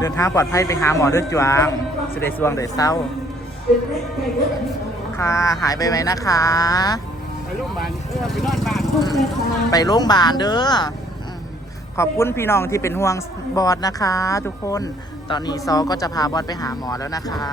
เดินทางปลอดภัยไปหาหมอเด้อจวงสิได้สวงได้เศร้า ค่ะหายไปไหมนะคะ ไปโรงพยาบาลเออไปนอนบ้านไปโรงพยาบาลเด้ออืมขอบคุณพี่น้องที่เป็นห่วงบอสนะคะ ทุกคน ตอนนี้ซอก็จะพาบอสไปหาหมอแล้วนะคะ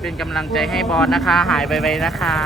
เป็นกำลังใจให้บอสนะคะ หายไปไปนะคะ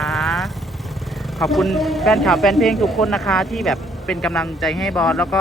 ขอบคุณแฟนข่าวแฟนเพลงทุกคนนะคะ ที่แบบเป็นกำลังใจให้บอสแล้วก็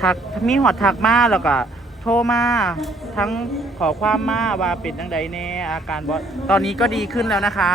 ทักมีหอดทักมาแล้วก็โทรมาทั้งขอความมาว่าเป็นจังใดแน่อาการบอสตอนนี้ก็ดีขึ้นแล้วนะคะ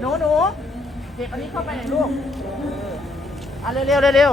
หนูหนูเก็บอันนี้เข้าไปหน่อยลูกเอออะเร็วเร็วเร็วเร็ว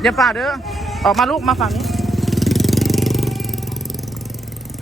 เดี๋ยวป่าเด้อออกมาลูกมาฝั่งนี้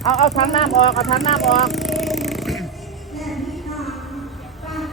เอาเอาทั้งน้ำออกเอาทั้งน้ำออก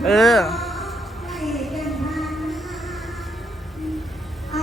เออ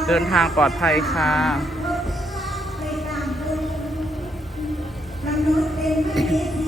เดินทางปลอดภัยค่ะมนุษย์เป็นไม่คิด